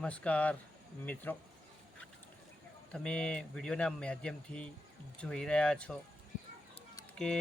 નમસ્કાર, મિત્રો. તમે વિડીયોના માધ્યમથી જોઈ રહ્યા છો કે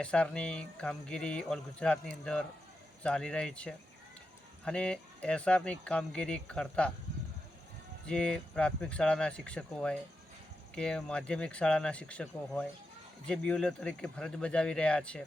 એસઆરની કામગીરી ઓલ ગુજરાતની અંદર ચાલી રહી છે અને એસઆરની કામગીરી કરતા જે પ્રાથમિક શાળાના શિક્ષકો હોય કે માધ્યમિક શાળાના શિક્ષકો હોય, જે બીઓલો તરીકે ફરજ બજાવી રહ્યા છે,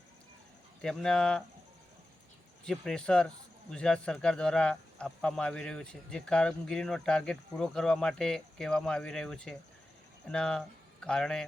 તેમના જે પ્રેશર ગુજરાત સરકાર દ્વારા આપવામાં આવી રહ્યું છે. જે કામગીરીનો ટાર્ગેટ પૂરો કરવા માટે કહેવામાં આવી રહ્યું છે. એના કારણે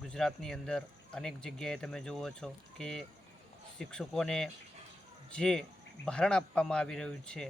ગુજરાતની અંદર અનેક જગ્યાએ તમે જુઓ છો કે શિક્ષકોને જે ભારણ આપવામાં આવી રહ્યું છે,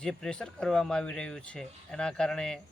જે પ્રેશર કરવામાં આવી રહ્યું છે, એના કારણે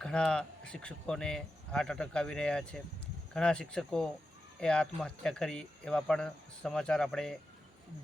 ઘણા શિક્ષકોને હાર્ટ અટક આવી રહ્યા છે. ઘણા શિક્ષકો એ આત્મહત્યા કરી એવા પણ સમાચાર આપણે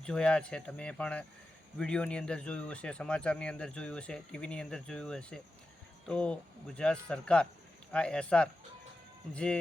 જોયા છે. તમે પણ વિડીયોની અંદર જોયું હશે, સમાચારની અંદર જોયું હશે, ટીવીની અંદર જોયું હશે. તો ગુજરાત સરકાર, આ એસઆર જે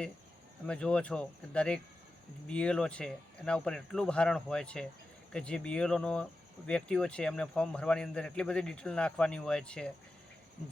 તમે જુઓ છો કે દરેક બીએલઓ છે, એના ઉપર એટલું ભારણ હોય છે કે જે બીએલઓનો વ્યક્તિઓ છે, એમને ફોર્મ ભરવાની અંદર એટલી બધી ડિટેલ નાખવાની હોય છે.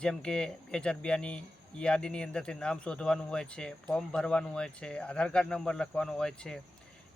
જેમ કે બે હજાર બેની યાદીની અંદરથી નામ શોધવાનું હોય છે, ફોર્મ ભરવાનું હોય છે, આધાર કાર્ડ નંબર લખવાનો હોય છે,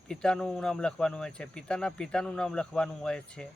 પિતાનું નામ લખવાનું હોય છે, પિતાના પિતાનું નામ લખવાનું હોય છે.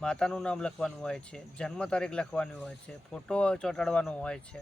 માતાનું નામ લખવાનું હોય છે, જન્મ તારીખ લખવાની હોય છે, ફોટો ચોંટાડવાનો હોય છે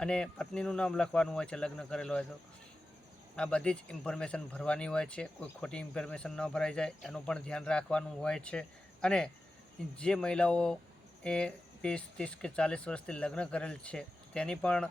અને પત્નીનું નામ લખવાનું હોય છે, લગ્ન કરેલો હોય તો. આ બધી જ ઇન્ફોર્મેશન ભરવાની હોય છે, કોઈ ખોટી ઇન્ફોર્મેશન ન ભરાઈ જાય, એનું પણ ધ્યાન રાખવાનું હોય છે અને જે મહિલાઓ એ વીસ, ત્રીસ કે ચાલીસ વર્ષથી લગ્ન કરેલ છે, તેની પણ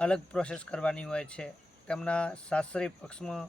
અલગ પ્રોસેસ કરવાની હોય છે. તેમના સાસરી પક્ષમાં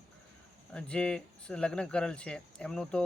જે લગ્ન કરેલ છે, એમનું તો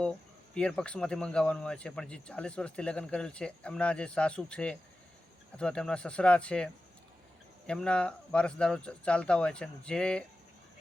પિયર પક્ષમાંથી મંગાવવાનું હોય છે, પણ જે ચાલીસ વર્ષથી લગ્ન કરેલ છે, એમના જે સાસુ છે અથવા તેમના સસરા છે, એમના વારસદારો ચાલતા હોય છે. જે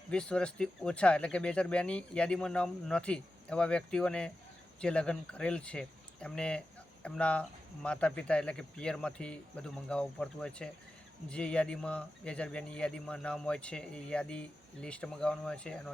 વીસ વર્ષથી ઓછા, એટલે કે બે હજાર બેની યાદીમાં નામ નથી, એવા વ્યક્તિઓને જે લગ્ન કરેલ છે, એમને એમના માતા પિતા એટલે કે પિયરમાંથી બધું મંગાવવું પડતું હોય છે. જે યાદીમાં, બે હજાર બેની યાદીમાં નામ હોય છે, એ યાદી લિસ્ટ મંગાવવાનું હોય છે, એનો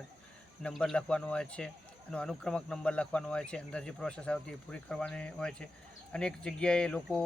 નંબર લખવાનો હોય છે. એનો અનુક્રમક નંબર લખવાનો હોય છે, અંદર જે પ્રોસેસ આવતી એ પૂરી કરવાની હોય છે. અનેક જગ્યાએ લોકો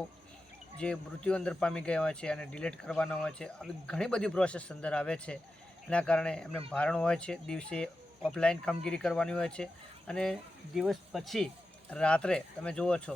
જે મૃત્યુ અંદર પામી ગયા હોય છે અને ડિલેટ કરવાના હોય છે. ઘણી બધી પ્રોસેસ અંદર આવે છે. એના કારણે એમને ભારણ હોય છે. દિવસે ઓફલાઈન કામગીરી કરવાની હોય છે. અને દિવસ પછી રાત્રે તમે જુઓ છો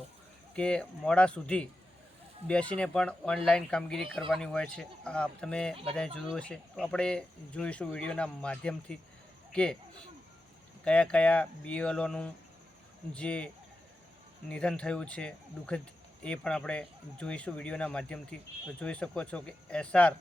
કે મોડા સુધી બેસીને પણ ઓનલાઈન કામગીરી કરવાની હોય છે. આ તમે બધાએ જોયું હશે. તો આપણે જોઈશું વિડીયોના માધ્યમથી કે કયા કયા બીએલઓનું જે નિધન થયું છે દુઃખદ એ પણ આપણે જોઈશું વિડીયોના માધ્યમથી. તો જોઈ શકો છો કે એસઆર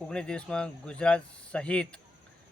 ઓગણીસ દિવસમાં ગુજરાત સહિત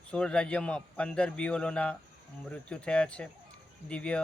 સોળ રાજ્યોમાં પંદર બીઓલોના મૃત્યુ થયા છે. દિવ્ય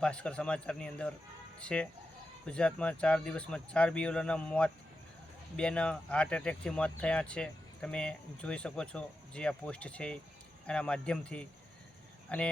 ભાસ્કર સમાચારની અંદર છે, ગુજરાતમાં ચાર દિવસમાં ચાર બીઓલોના મોત, બેના હાર્ટ એટેકથી મોત થયા છે. તમે જોઈ શકો છો જે આ પોસ્ટ છે એના માધ્યમથી અને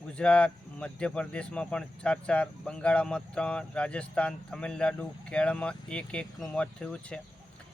ગુજરાત, મધ્યપ્રદેશમાં પણ ચાર ચાર, બંગાળામાં ત્રણ, રાજસ્થાન, તમિલનાડુ, કેરળમાં એક એકનું મોત થયું છે.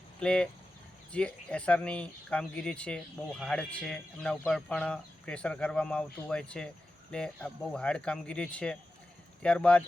એટલે જે એસઆરની કામગીરી છે, બહુ હાર્ડ છે, એમના ઉપર પણ પ્રેશર કરવામાં આવતું હોય છે, એટલે આ બહુ હાર્ડ કામગીરી છે. ત્યારબાદ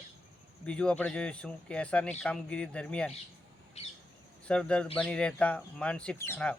બીજું આપણે જોઈશું કે એસઆરની કામગીરી દરમિયાન સરદર્દ બની રહેતા માનસિક તણાવ.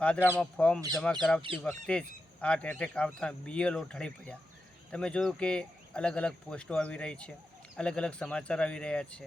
પાદરામાં ફોર્મ જમા કરાવતી વખતે જ હાર્ટ એટેક આવતા બીએલઓ ઠળી પડ્યા. તમે જોયું કે અલગ અલગ પોસ્ટો આવી રહી છે, અલગ અલગ સમાચાર આવી રહ્યા છે.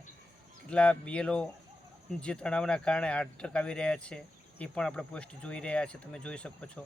કેટલા બીએલઓ જે તણાવના કારણે હાર્ટ એટેક આવી રહ્યા છે, એ પણ આપણે પોસ્ટ જોઈ રહ્યા છે, તમે જોઈ શકો છો.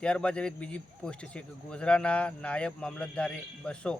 ત્યારબાદ એક બીજી પોસ્ટ છે કે ગોધરાના નાયબ મામલતદારે બસો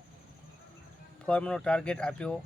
ફોર્મનો ટાર્ગેટ આપ્યો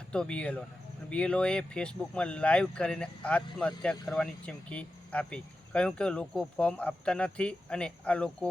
હતો બીએલઓને. બીએલઓએ ફેસબુકમાં લાઈવ કરીને આત્મહત્યા કરવાની ચીમકી આપી. કહ્યું કે લોકો ફોર્મ આપતા નથી અને આ લોકો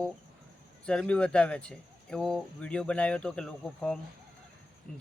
ચરબી બતાવે છે. એવો વીડિયો બનાવ્યો હતો કે લોકો ફોર્મ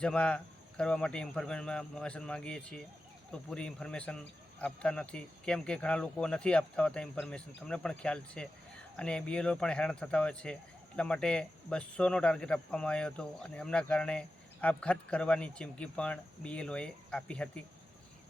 જમા કરવા માટે ઇન્ફોર્મેશન માંગીએ છીએ. તો પૂરી ઇન્ફોર્મેશન આપતા નથી. કેમ કે ઘણા લોકો નથી આપતા હોતા ઇન્ફોર્મેશન. તમને પણ ખ્યાલ છે. અને બીએલઓ પણ હેરાન થતા હોય છે. એટલા માટે બસોનો ટાર્ગેટ આપવામાં આવ્યો હતો અને એમના કારણે આપઘાત કરવાની ચીમકી પણ બીએલઓએ આપી હતી.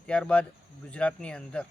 ત્યારબાદ ગુજરાતની અંદર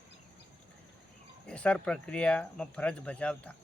એસઆર પ્રક્રિયામાં ફરજ બજાવતા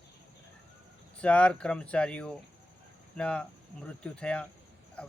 ચાર કર્મચારીઓના મૃત્યુ થયા.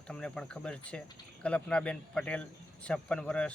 તમને પણ ખબર છે. કલ્પનાબેન પટેલ, છપ્પન વર્ષ,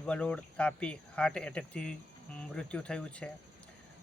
વલોડ, તાપી હાર્ટ એટેકથી મૃત્યુ થયું છે.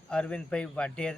અરવિંદભાઈ વાઢેર,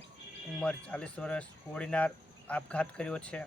ઉંમર ચાલીસ વર્ષ, કોડીનાર આપઘાત કર્યો છે.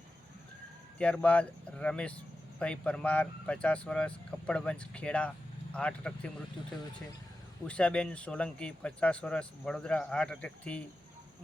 ત્યારબાદ રમેશભાઈ પરમાર, પચાસ વર્ષ, કપ્પડવંજ ખેડા હાર્ટ એટેકથી મૃત્યુ થયું છે. ઉષાબેન સોલંકી પચાસ વર્ષ વડોદરા હાર્ટ એટેકથી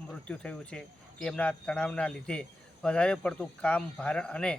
મૃત્યુ થયું છે. તેમના તણાવના લીધે વધારે પડતું કામ ભારણ અને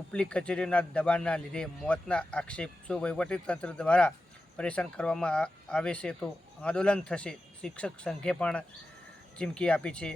ઉપલી કચેરીના દબાણના લીધે મોતના આક્ષેપ. જો વહીવટીતંત્ર દ્વારા પરેશાન કરવામાં આવે છે તો આંદોલન થશે. શિક્ષક સંઘે પણ ચીમકી આપી છે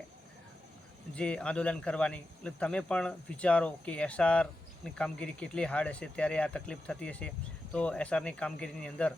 જે આંદોલન કરવાની. તમે પણ વિચારો કે એસઆરની કામગીરી કેટલી હાર્ડ હશે, ત્યારે આ તકલીફ થતી હશે. તો એસઆરની કામગીરીની અંદર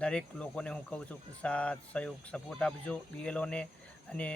દરેક લોકોને હું કહું છું કે સાથ, સહયોગ સપોર્ટ આપજો બીએલઓને અને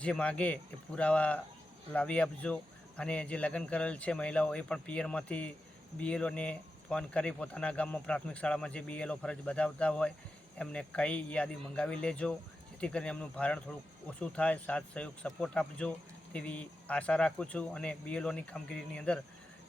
જે માગે એ પુરાવા લાવી આપજો. અને જે લગ્ન કરેલ છે મહિલાઓ એ પણ પિયરમાંથી બીએલઓને ફોન કરી પોતાના ગામમાં પ્રાથમિક શાળામાં જે બીએલઓ ફરજ બજાવતા હોય એમને કઈ યાદી મંગાવી લેજો. જેથી કરીને એમનું ભારણ થોડુંક ઓછું થાય. સાથ, સહયોગ સપોર્ટ આપજો તેવી આશા રાખું છું. અને બીએલઓની કામગીરીની અંદર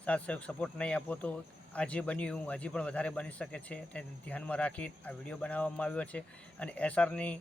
સાથ, સહયોગ સપોર્ટ નહીં આપો તો આજે બન્યું એવું, હજી પણ વધારે બની શકે છે તેને ધ્યાનમાં રાખી આ વીડિયો બનાવવામાં આવ્યો છે. અને એસઆરની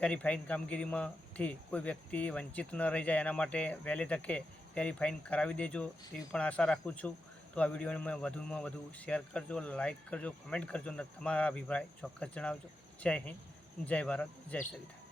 વેરીફાઈન કામગીરીમાંથી કોઈ વ્યક્તિ વંચિત ન રહી જાય, એના માટે વહેલી તકે વેરીફાઈન કરાવી દેજો તેવી પણ આશા રાખું છું. તો આ વિડીયોને વધુમાં વધુ શેર કરજો, લાઇક કરજો, કમેન્ટ કરજો અને તમારા અભિપ્રાય ચોક્કસ જણાવજો. જય હિન્દ, જય ભારત, જય સંવિધાન